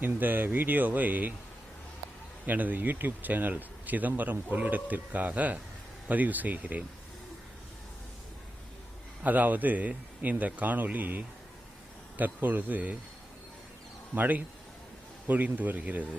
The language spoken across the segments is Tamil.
இந்த வீடியோவை எனது யூடியூப் சேனல் சிதம்பரம் கொள்ளிடத்திற்காக பதிவு செய்கிறேன். அதாவது இந்த காணொளி தற்பொழுது மழை பொழிந்து வருகிறது.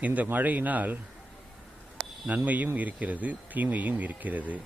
இந்த மழையினால் நன்மையும் இருக்கிறது தீமையும் இருக்கிறது.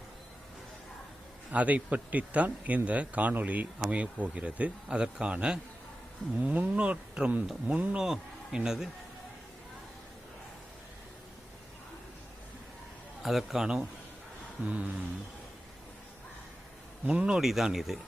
அதை பற்றித்தான் இந்த காணொளி அமையப்போகிறது அதற்கான முன்னோற்றம் முன்னோ என்னது? அதற்கான முன்னோடி தான் இது.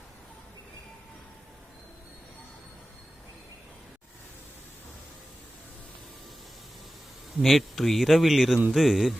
நேற்று இரவிலிருந்து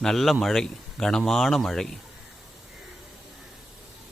நல்ல மழை கனமான மழை.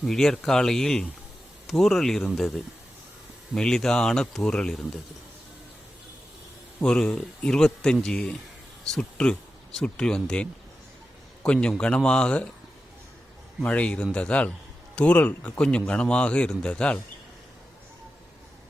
விடியற்காலையில் தூறல் இருந்தது. மெலிதான தூறல் இருந்தது. ஒரு இருபத்தஞ்சி சுற்று சுற்றி வந்தேன். கொஞ்சம் கனமாக மழை இருந்ததால் தூறல் கொஞ்சம் கனமாக இருந்ததால்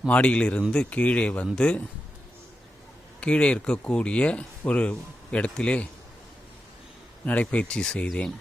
மாடியிலிருந்து கீழே வந்து கீழே இருக்கக்கூடிய ஒரு இடத்திலே நடைப்பயிற்சி செய்தேன்.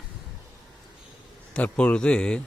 தற்பொழுது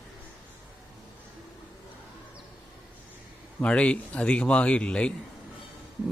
மழை அதிகமாக இல்லை.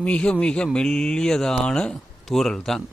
மிக மிக மெல்லியதான தூறல் தான்.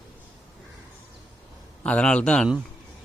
அதனால்தான்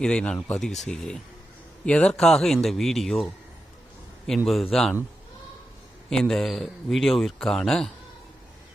இதை நான் பதிவு செய்கிறேன். எதற்காக இந்த வீடியோ என்பதுதான் இந்த வீடியோவிற்கான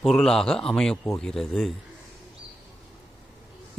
பொருளாக அமையப்போகிறது.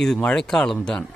இது மழைக்காலம்தான்.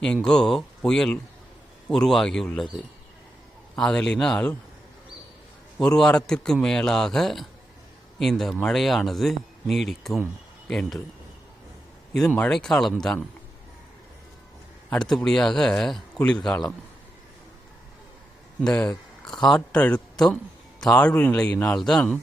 எங்கோ புயல் உருவாகியுள்ளது. ஆதலினால் ஒரு வாரத்திற்கு மேலாக இந்த மழையானது நீடிக்கும் என்று. இது மழைக்காலம்தான். அடுத்தபடியாக குளிர்காலம். இந்த காற்றழுத்தம் தாழ்வு நிலையினால்தான்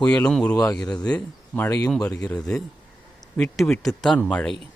புயலும் உருவாகிறது மழையும் வருகிறது. விட்டு விட்டுத்தான் மழை.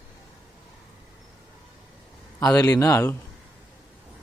அதலினால்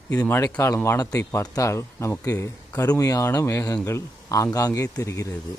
இது மழைக்காலம் வானத்தை பார்த்தால் நமக்கு கருமையான மேகங்கள் ஆங்காங்கே தெரிகிறது.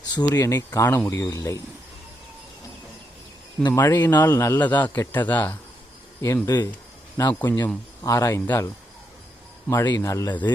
சூரியனை காண முடியவில்லை. இந்த மழையினால் நல்லதா கெட்டதா என்று நாம் கொஞ்சம் ஆராய்ந்தால் மழை நல்லது.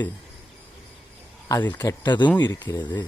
அதில் கெட்டதும் இருக்கிறது.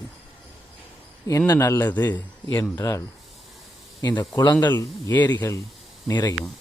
என்ன நல்லது என்றால் இந்த குளங்கள் ஏரிகள் நிறையும்.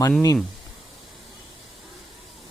மண்ணின்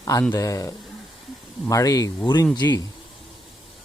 அந்த மழையை உறிஞ்சி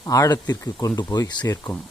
ஆழத்திற்கு கொண்டு போய் சேர்க்கும்.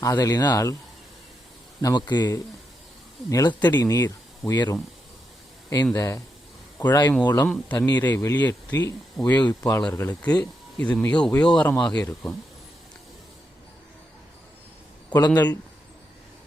ஆதலினால் நமக்கு நிலத்தடி நீர் உயரும். இந்த குழாய் மூலம் தண்ணீரை வெளியேற்றி உபயோகிப்பாளர்களுக்கு இது மிக உபயோகரமாக இருக்கும். குளங்கள்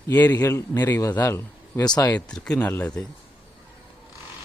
ஏரிகள் நிறைவதால் விவசாயத்திற்கு நல்லது.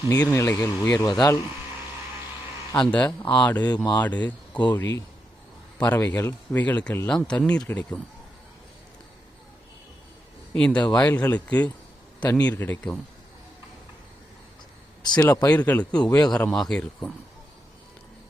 நீர்நிலைகள் உயர்வதால் அந்த ஆடு மாடு கோழி பறவைகள் இவைகளுக்கெல்லாம் தண்ணீர் கிடைக்கும். இந்த வயல்களுக்கு தண்ணீர் கிடைக்கும். சில பயிர்களுக்கு உபயோகரமாக இருக்கும்.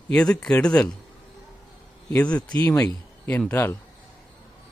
எது கெடுதல் எது தீமை என்றால்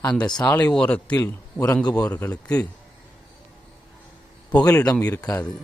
அந்த சாலை ஓரத்தில் உறங்குபவர்களுக்கு புகலிடம் இருக்காது.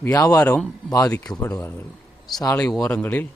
வியாபாரம் பாதிக்கப்படுவார்கள். சாலை ஓரங்களில்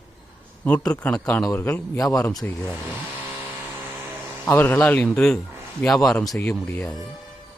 நூற்றுக்கணக்கானவர்கள் வியாபாரம் செய்கிறார்கள். அவர்களால் இன்று வியாபாரம் செய்ய முடியாது.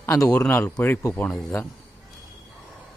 அந்த ஒரு நாள் பிழைப்பு போனது தான்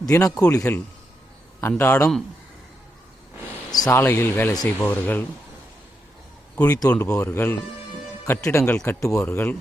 தினக்கூலிகள் அன்றாடம் சாலையில் வேலை செய்பவர்கள் குழி தோண்டுபவர்கள் கட்டிடங்கள் கட்டுபவர்கள்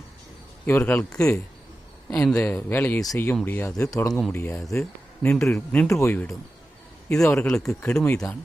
இவர்களுக்கு இந்த வேலையை செய்ய முடியாது தொடங்க முடியாது நின்று நின்று போய்விடும். இது அவர்களுக்கு கெடுமைதான்.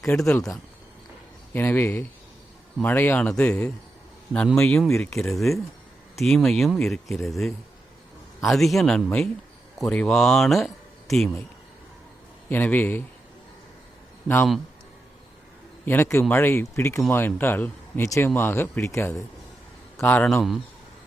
கெடுதல் தான். எனவே மழையானது நன்மையும் இருக்கிறது தீமையும் இருக்கிறது. அதிக நன்மை குறைவான தீமை. எனவே நாம் எனக்கு மழை பிடிக்குமா என்றால் நிச்சயமாக பிடிக்காது. காரணம்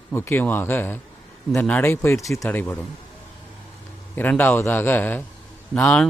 முக்கியமாக இந்த நடைப்பயிற்சி தடைபடும். இரண்டாவதாக நான்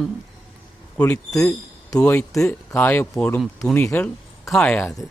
குளித்து துவைத்து காயப்போடும் துணிகள் காயாது.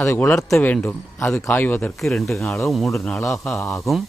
அதை உலர்த்த வேண்டும். அது காய்வதற்கு ரெண்டு நாளோ மூன்று நாளாக ஆகும்.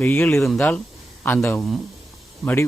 வெயில் இருந்தால் அந்த மடி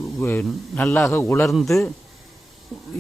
நல்லாக உலர்ந்து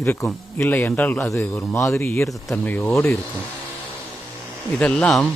இருக்கும். இல்லை என்றால் அது ஒரு மாதிரி ஈரத்தன்மையோடு இருக்கும். இதெல்லாம்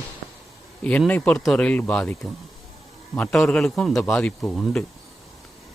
என்னை பொறுத்தவரையில் பாதிக்கும். மற்றவர்களுக்கும் இந்த பாதிப்பு உண்டு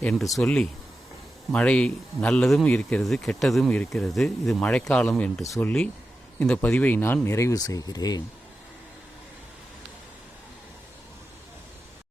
என்று சொல்லி மழை நல்லதும் இருக்கிறது கெட்டதும் இருக்கிறது இது மழைக்காலம் என்று சொல்லி இந்த பதிவை நான் நிறைவு செய்கிறேன்.